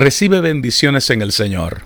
Recibe bendiciones en el Señor.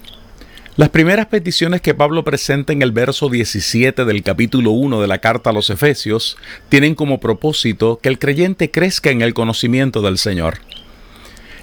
Las primeras peticiones que Pablo presenta en el verso 17 del capítulo 1 de la carta a los Efesios tienen como propósito que el creyente crezca en el conocimiento del Señor.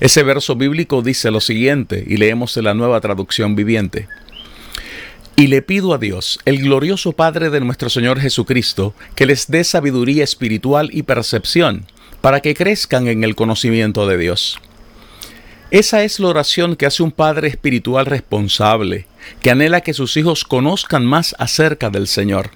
Ese verso bíblico dice lo siguiente, y leemos en la nueva traducción viviente. Y le pido a Dios, el glorioso Padre de nuestro Señor Jesucristo, que les dé sabiduría espiritual y percepción, para que crezcan en el conocimiento de Dios esa es la oración que hace un padre espiritual responsable, que anhela que sus hijos conozcan más acerca del Señor.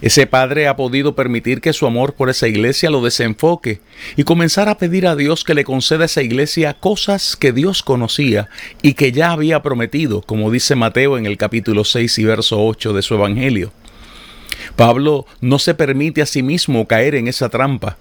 Ese padre ha podido permitir que su amor por esa iglesia lo desenfoque y comenzar a pedir a Dios que le conceda a esa iglesia cosas que Dios conocía y que ya había prometido, como dice Mateo en el capítulo 6 y verso 8 de su Evangelio. Pablo no se permite a sí mismo caer en esa trampa.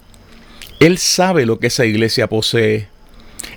Él sabe lo que esa iglesia posee,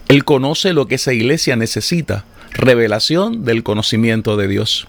él conoce lo que esa iglesia necesita, revelación del conocimiento de Dios.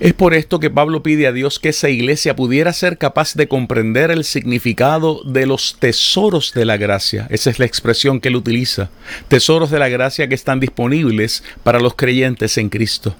Es por esto que Pablo pide a Dios que esa iglesia pudiera ser capaz de comprender el significado de los tesoros de la gracia. Esa es la expresión que él utiliza. Tesoros de la gracia que están disponibles para los creyentes en Cristo.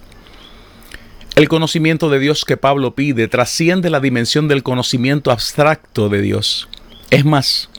El conocimiento de Dios que Pablo pide trasciende la dimensión del conocimiento abstracto de Dios. Es más,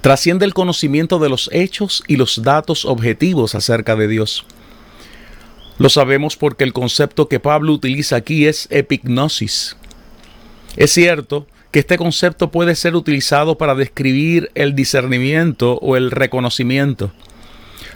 Trasciende el conocimiento de los hechos y los datos objetivos acerca de Dios. Lo sabemos porque el concepto que Pablo utiliza aquí es epignosis. Es cierto que este concepto puede ser utilizado para describir el discernimiento o el reconocimiento.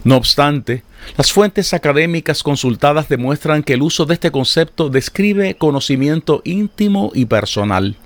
No obstante, las fuentes académicas consultadas demuestran que el uso de este concepto describe conocimiento íntimo y personal.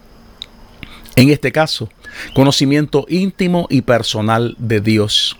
En este caso, conocimiento íntimo y personal de Dios.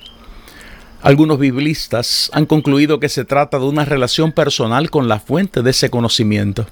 Algunos biblistas han concluido que se trata de una relación personal con la fuente de ese conocimiento.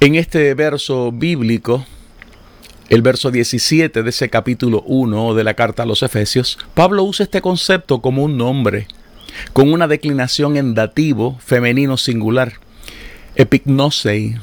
En este verso bíblico, el verso 17 de ese capítulo 1 de la carta a los Efesios, Pablo usa este concepto como un nombre, con una declinación en dativo femenino singular, epignosei,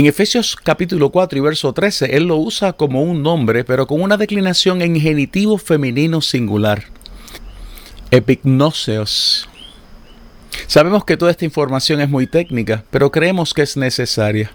en Efesios capítulo 4 y verso 13, él lo usa como un nombre, pero con una declinación en genitivo femenino singular. Epignoseos. Sabemos que toda esta información es muy técnica, pero creemos que es necesaria.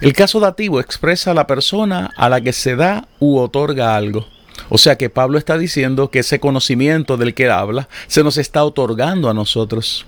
El caso dativo expresa a la persona a la que se da u otorga algo. O sea que Pablo está diciendo que ese conocimiento del que habla se nos está otorgando a nosotros.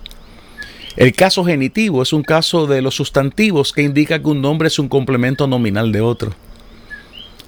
El caso genitivo es un caso de los sustantivos que indica que un nombre es un complemento nominal de otro.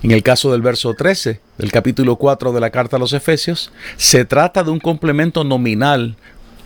En el caso del verso 13 del capítulo 4 de la carta a los Efesios, se trata de un complemento nominal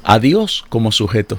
a Dios como sujeto.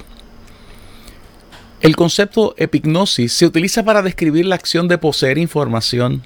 El concepto epignosis se utiliza para describir la acción de poseer información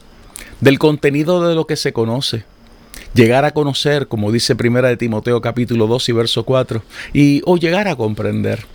del contenido de lo que se conoce. Llegar a conocer, como dice Primera de Timoteo capítulo 2 y verso 4, y o llegar a comprender.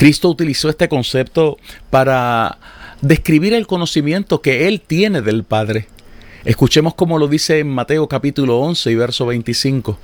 Cristo utilizó este concepto para describir el conocimiento que Él tiene del Padre. Escuchemos cómo lo dice en Mateo capítulo 11 y verso 25.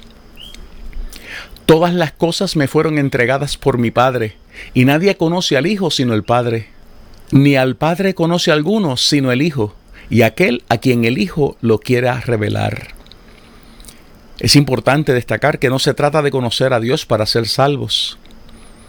Todas las cosas me fueron entregadas por mi Padre, y nadie conoce al Hijo sino el Padre, ni al Padre conoce alguno sino el Hijo, y aquel a quien el Hijo lo quiera revelar. Es importante destacar que no se trata de conocer a Dios para ser salvos.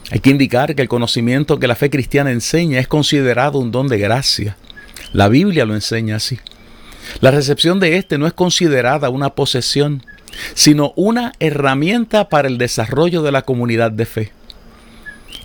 Hay que indicar que el conocimiento que la fe cristiana enseña es considerado un don de gracia. La Biblia lo enseña así. La recepción de éste no es considerada una posesión, sino una herramienta para el desarrollo de la comunidad de fe.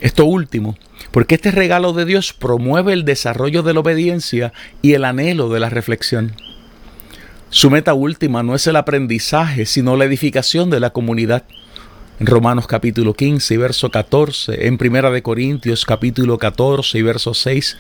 Esto último, porque este regalo de Dios promueve el desarrollo de la obediencia y el anhelo de la reflexión. Su meta última no es el aprendizaje, sino la edificación de la comunidad. En Romanos capítulo 15 y verso 14, en Primera de Corintios capítulo 14 y verso 6,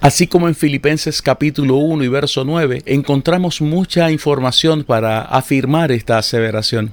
así como en Filipenses capítulo 1 y verso 9, encontramos mucha información para afirmar esta aseveración.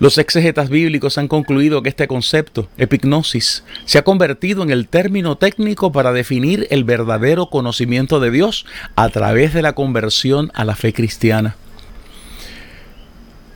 Los exegetas bíblicos han concluido que este concepto, epignosis, se ha convertido en el término técnico para definir el verdadero conocimiento de Dios a través de la conversión a la fe cristiana.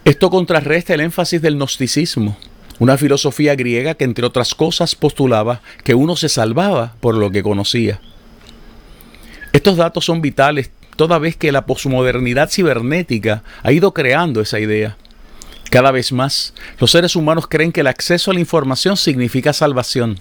Esto contrarresta el énfasis del gnosticismo, una filosofía griega que entre otras cosas postulaba que uno se salvaba por lo que conocía. Estos datos son vitales toda vez que la posmodernidad cibernética ha ido creando esa idea. Cada vez más, los seres humanos creen que el acceso a la información significa salvación.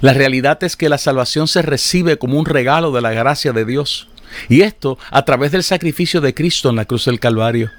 La realidad es que la salvación se recibe como un regalo de la gracia de Dios, y esto a través del sacrificio de Cristo en la cruz del Calvario.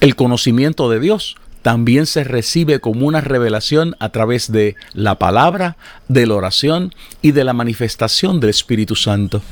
El conocimiento de Dios también se recibe como una revelación a través de la palabra, de la oración y de la manifestación del Espíritu Santo.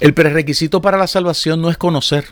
El prerequisito para la salvación no es conocer,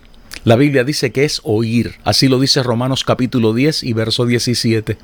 la Biblia dice que es oír. Así lo dice Romanos capítulo 10 y verso 17.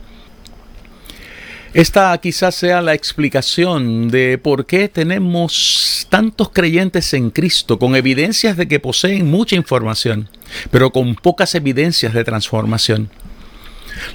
Esta quizás sea la explicación de por qué tenemos tantos creyentes en Cristo con evidencias de que poseen mucha información, pero con pocas evidencias de transformación.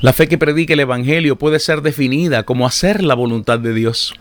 La fe que predica el Evangelio puede ser definida como hacer la voluntad de Dios.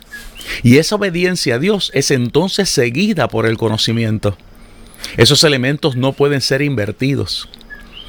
Y esa obediencia a Dios es entonces seguida por el conocimiento. Esos elementos no pueden ser invertidos.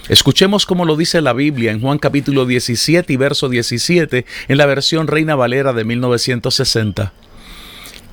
Escuchemos cómo lo dice la Biblia en Juan capítulo 17 y verso 17 en la versión Reina Valera de 1960.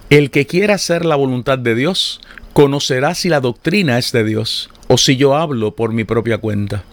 El que quiera hacer la voluntad de Dios conocerá si la doctrina es de Dios o si yo hablo por mi propia cuenta.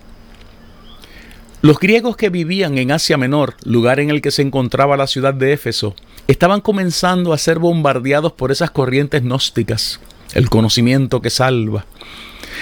Los griegos que vivían en Asia Menor, lugar en el que se encontraba la ciudad de Éfeso, estaban comenzando a ser bombardeados por esas corrientes gnósticas el conocimiento que salva.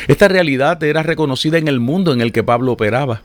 Esta realidad era reconocida en el mundo en el que Pablo operaba.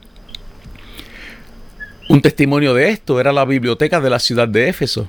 Un testimonio de esto era la biblioteca de la ciudad de Éfeso.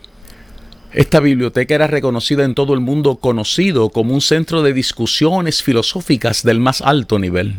Esta biblioteca era reconocida en todo el mundo conocido como un centro de discusiones filosóficas del más alto nivel.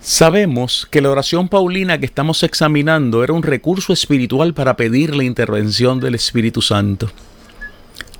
Sabemos que la oración paulina que estamos examinando era un recurso espiritual para pedir la intervención del Espíritu Santo.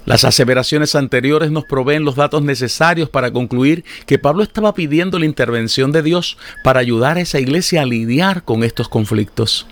Las aseveraciones anteriores nos proveen los datos necesarios para concluir que Pablo estaba pidiendo la intervención de Dios para ayudar a esa iglesia a lidiar con estos conflictos.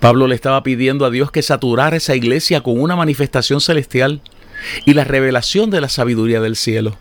Pablo le estaba pidiendo a Dios que saturara esa iglesia con una manifestación celestial y la revelación de la sabiduría del cielo.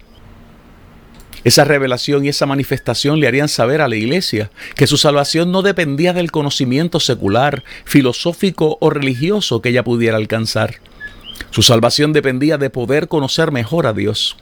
Esa revelación y esa manifestación le harían saber a la iglesia que su salvación no dependía del conocimiento secular, filosófico o religioso que ella pudiera alcanzar su salvación dependía de poder conocer mejor a Dios,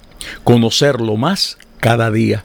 conocerlo más cada día.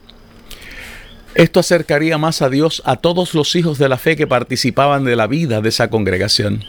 Esto acercaría más a Dios a todos los hijos de la fe que participaban de la vida de esa congregación.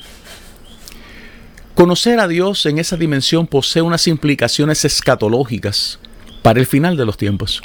Conocer a Dios en esa dimensión posee unas implicaciones escatológicas para el final de los tiempos.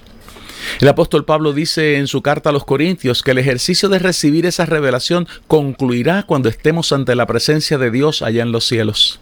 El apóstol Pablo dice en su carta a los Corintios que el ejercicio de recibir esa revelación concluirá cuando estemos ante la presencia de Dios allá en los cielos.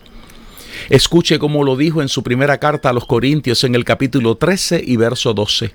Escuche cómo lo dijo en su primera carta a los Corintios en el capítulo 13 y verso 12.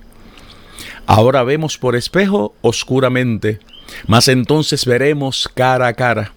Ahora vemos por espejo oscuramente, mas entonces veremos cara a cara.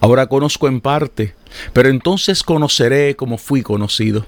Ahora conozco en parte, pero entonces conoceré como fui conocido.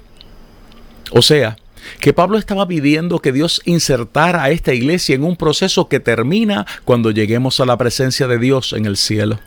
O sea, que Pablo estaba pidiendo que Dios insertara a esta iglesia en un proceso que termina cuando lleguemos a la presencia de Dios en el cielo.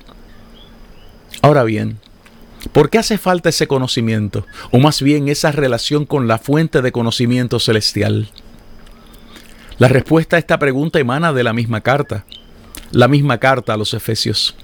Ahora bien, ¿Por qué hace falta ese conocimiento? O más bien esa relación con la fuente de conocimiento celestial. La respuesta a esta pregunta emana de la misma carta, la misma carta a los Efesios.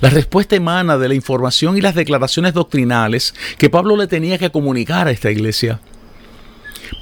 La respuesta emana de la información y las declaraciones doctrinales que Pablo le tenía que comunicar a esta iglesia.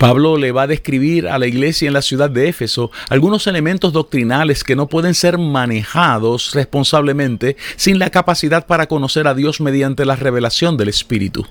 Pablo le va a describir a la iglesia en la ciudad de Éfeso algunos elementos doctrinales que no pueden ser manejados responsablemente sin la capacidad para conocer a Dios mediante la revelación del Espíritu.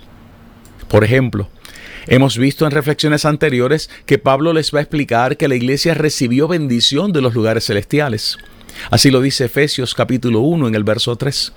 Por ejemplo, Hemos visto en reflexiones anteriores que Pablo les va a explicar que la iglesia recibió bendición de los lugares celestiales. Así lo dice Efesios capítulo 1 en el verso 3.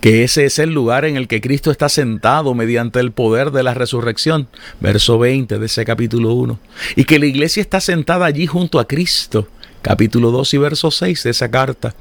Que ese es el lugar en el que Cristo está sentado mediante el poder de la resurrección, verso 20 de ese capítulo 1, y que la iglesia está sentada allí junto a Cristo, capítulo 2 y verso 6 de esa carta.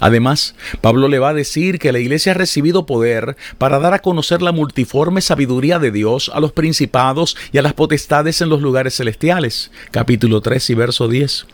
Además, Pablo le va a decir que la iglesia ha recibido poder para dar a conocer la multiforme sabiduría de Dios a los principados y a las potestades en los lugares celestiales. Capítulo 3 y verso 10.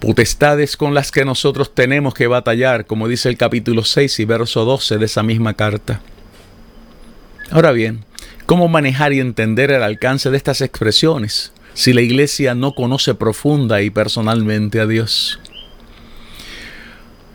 Potestades con las que nosotros tenemos que batallar, como dice el capítulo 6 y verso 12 de esa misma carta. Ahora bien, ¿cómo manejar y entender el alcance de estas expresiones si la iglesia no conoce profunda y personalmente a Dios?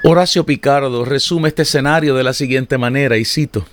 Horacio Picardo resume este escenario de la siguiente manera, y cito,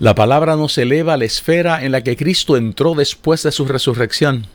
La palabra nos eleva a la esfera en la que Cristo entró después de su resurrección,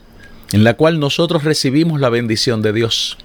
en la cual nosotros recibimos la bendición de Dios,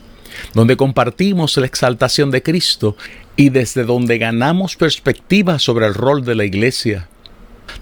donde compartimos la exaltación de Cristo y desde donde ganamos perspectiva sobre el rol de la iglesia,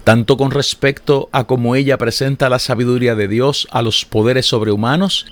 tanto con respecto a cómo ella presenta la sabiduría de Dios a los poderes sobrehumanos,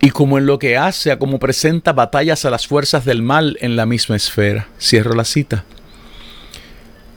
y como en lo que hace a como presenta batallas a las fuerzas del mal en la misma esfera. Cierro la cita.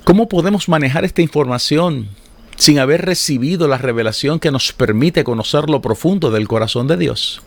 ¿Cómo podemos manejar esta información sin haber recibido la revelación que nos permite conocer lo profundo del corazón de Dios?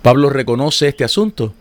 Pablo reconoce este asunto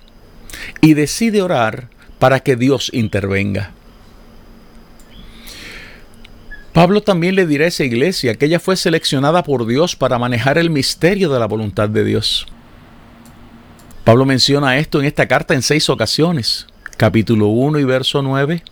y decide orar para que Dios intervenga. Pablo también le dirá a esa iglesia que ella fue seleccionada por Dios para manejar el misterio de la voluntad de Dios. Pablo menciona esto en esta carta en seis ocasiones. Capítulo 1 y verso 9.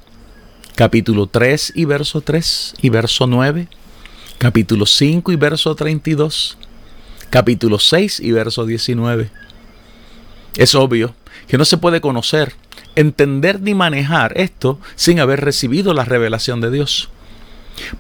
Capítulo 3 y verso 3 y verso 9. Capítulo 5 y verso 32. Capítulo 6 y verso 19. Es obvio que no se puede conocer, entender ni manejar esto sin haber recibido la revelación de Dios.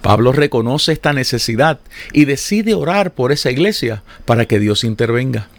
Pablo reconoce esta necesidad y decide orar por esa iglesia para que Dios intervenga.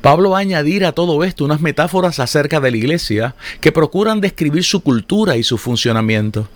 Pablo va a añadir a todo esto unas metáforas acerca de la iglesia que procuran describir su cultura y su funcionamiento.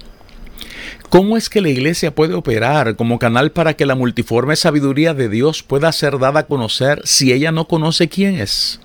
¿Cómo es que la iglesia puede operar como canal para que la multiforme sabiduría de Dios pueda ser dada a conocer si ella no conoce quién es?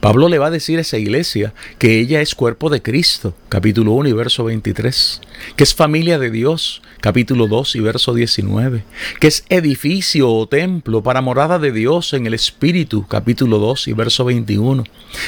Pablo le va a decir a esa iglesia que ella es cuerpo de Cristo, capítulo 1 y verso 23, que es familia de Dios, capítulo 2 y verso 19, que es edificio o templo para morada de Dios en el Espíritu, capítulo 2 y verso 21,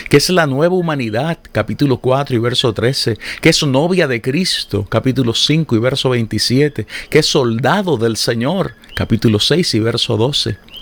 que es la nueva humanidad, capítulo 4 y verso 13, que es novia de Cristo, capítulo 5 y verso 27, que es soldado del Señor, capítulo 6 y verso 12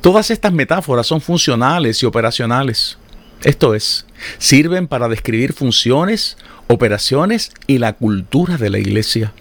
Todas estas metáforas son funcionales y operacionales. Esto es, sirven para describir funciones, operaciones y la cultura de la iglesia.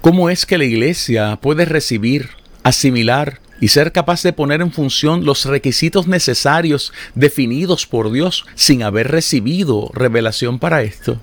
¿Cómo es que la iglesia puede recibir, asimilar y ser capaz de poner en función los requisitos necesarios definidos por Dios sin haber recibido revelación para esto?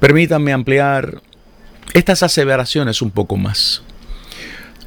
Permítanme ampliar estas aseveraciones un poco más.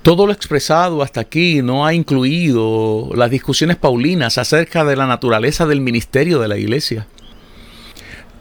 Todo lo expresado hasta aquí no ha incluido las discusiones paulinas acerca de la naturaleza del ministerio de la iglesia.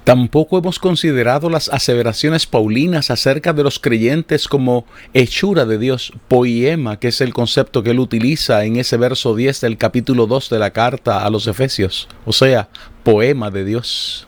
Tampoco hemos considerado las aseveraciones paulinas acerca de los creyentes como hechura de Dios, poema, que es el concepto que él utiliza en ese verso 10 del capítulo 2 de la carta a los Efesios, o sea, poema de Dios.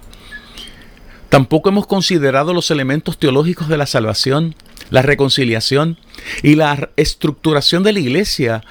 Tampoco hemos considerado los elementos teológicos de la salvación, la reconciliación y la estructuración de la iglesia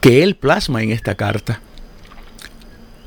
que él plasma en esta carta.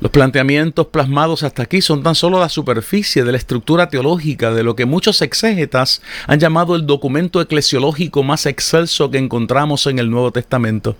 Los planteamientos plasmados hasta aquí son tan solo la superficie de la estructura teológica de lo que muchos exégetas han llamado el documento eclesiológico más excelso que encontramos en el Nuevo Testamento.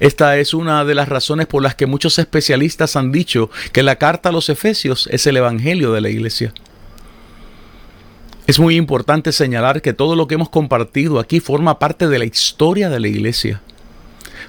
Esta es una de las razones por las que muchos especialistas han dicho que la carta a los Efesios es el Evangelio de la Iglesia. Es muy importante señalar que todo lo que hemos compartido aquí forma parte de la historia de la iglesia.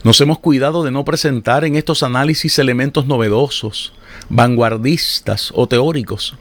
Nos hemos cuidado de no presentar en estos análisis elementos novedosos, vanguardistas o teóricos.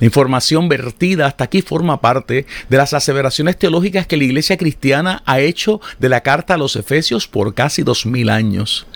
La información vertida hasta aquí forma parte de las aseveraciones teológicas que la iglesia cristiana ha hecho de la carta a los Efesios por casi dos mil años.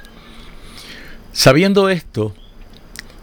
Sabiendo esto,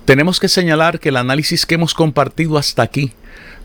tenemos que señalar que el análisis que hemos compartido hasta aquí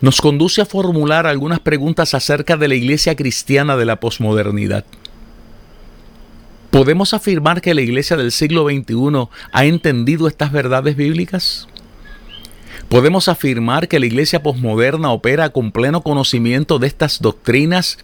nos conduce a formular algunas preguntas acerca de la iglesia cristiana de la posmodernidad. ¿Podemos afirmar que la iglesia del siglo XXI ha entendido estas verdades bíblicas? ¿Podemos afirmar que la iglesia posmoderna opera con pleno conocimiento de estas doctrinas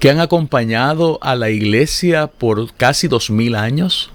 que han acompañado a la iglesia por casi dos mil años?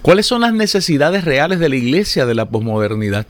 ¿Cuáles son las necesidades reales de la iglesia de la posmodernidad?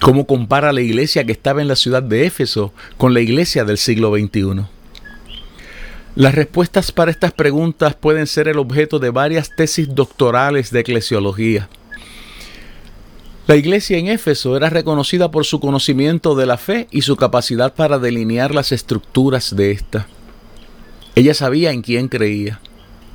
¿Cómo compara la iglesia que estaba en la ciudad de Éfeso con la iglesia del siglo XXI? Las respuestas para estas preguntas pueden ser el objeto de varias tesis doctorales de eclesiología. La iglesia en Éfeso era reconocida por su conocimiento de la fe y su capacidad para delinear las estructuras de ésta. Ella sabía en quién creía,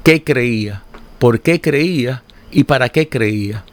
qué creía, por qué creía y para qué creía.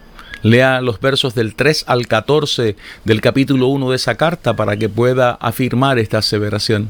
Lea los versos del 3 al 14 del capítulo 1 de esa carta para que pueda afirmar esta aseveración.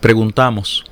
Preguntamos,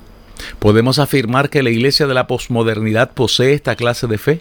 ¿podemos afirmar que la iglesia de la posmodernidad posee esta clase de fe?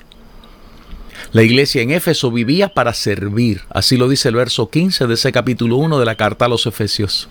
La iglesia en Éfeso vivía para servir, así lo dice el verso 15 de ese capítulo 1 de la carta a los Efesios.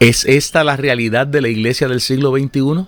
¿Es esta la realidad de la iglesia del siglo XXI?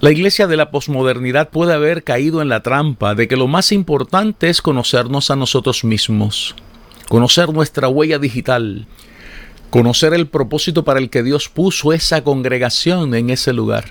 La iglesia de la posmodernidad puede haber caído en la trampa de que lo más importante es conocernos a nosotros mismos, conocer nuestra huella digital, conocer el propósito para el que Dios puso esa congregación en ese lugar.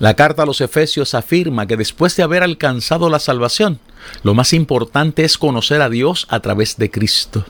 La carta a los Efesios afirma que después de haber alcanzado la salvación, lo más importante es conocer a Dios a través de Cristo.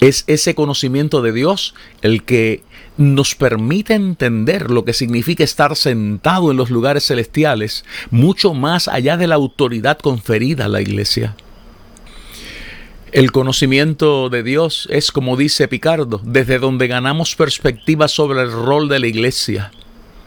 Es ese conocimiento de Dios el que nos permite entender lo que significa estar sentado en los lugares celestiales, mucho más allá de la autoridad conferida a la iglesia. El conocimiento de Dios es, como dice Picardo, desde donde ganamos perspectiva sobre el rol de la iglesia,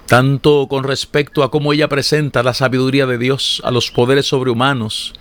tanto con respecto a cómo ella presenta la sabiduría de Dios a los poderes sobrehumanos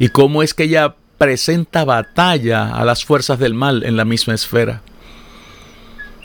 y cómo es que ella presenta batalla a las fuerzas del mal en la misma esfera.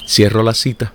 Cierro la cita.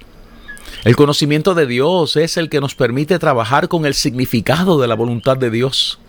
El conocimiento de Dios es el que nos permite trabajar con el significado de la voluntad de Dios.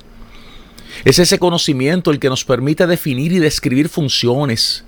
Es ese conocimiento el que nos permite definir y describir funciones,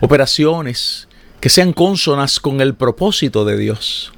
operaciones que sean consonas con el propósito de Dios.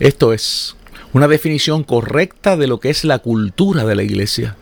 Esto es una definición correcta de lo que es la cultura de la iglesia.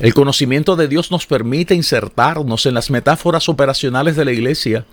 El conocimiento de Dios nos permite insertarnos en las metáforas operacionales de la iglesia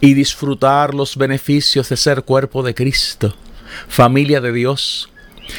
y disfrutar los beneficios de ser cuerpo de Cristo, familia de Dios,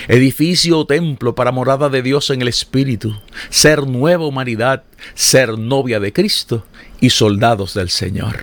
edificio o templo para morada de Dios en el Espíritu, ser nueva humanidad, ser novia de Cristo y soldados del Señor.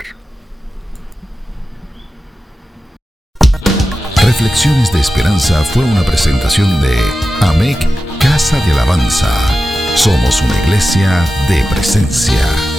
Reflexiones de Esperanza fue una presentación de AMEC Casa de Alabanza. Somos una iglesia de presencia.